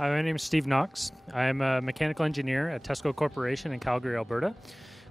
Hi, my name is Steve Knox. I'm a mechanical engineer at Tesco Corporation in Calgary, Alberta.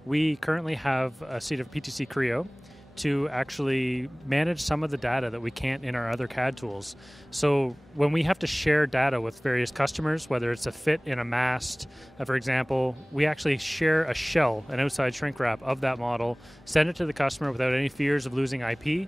We currently have a seat of PTC Creo to actually manage some of the data that we can't in our other CAD tools. So when we have to share data with various customers, whether it's a fit in a mast, uh, for example, we actually share a shell, an outside shrink wrap of that model, send it to the customer without any fears of losing IP,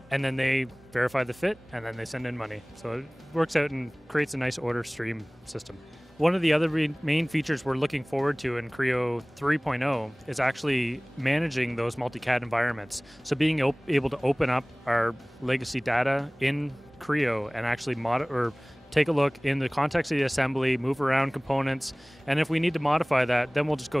and then they verify the fit and then they send in money. So it works out and creates a nice order stream system. One of the other re- main features we're looking forward to in Creo 3.0 is actually managing those multi-CAD environments. So being op- able to open up our legacy data in Creo and actually mod or take a look in the context of the assembly, move around components, and if we need to modify that, then we'll just go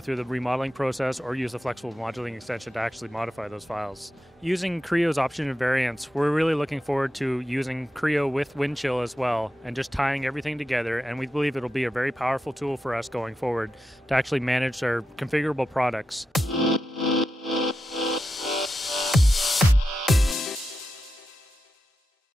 through the remodeling process or use the flexible modeling extension to actually modify those files. Using Creo's option and variants, we're really looking forward to using Creo with Windchill as well and just tying everything together, and we believe it'll be a very powerful tool for us going forward to actually manage our configurable products.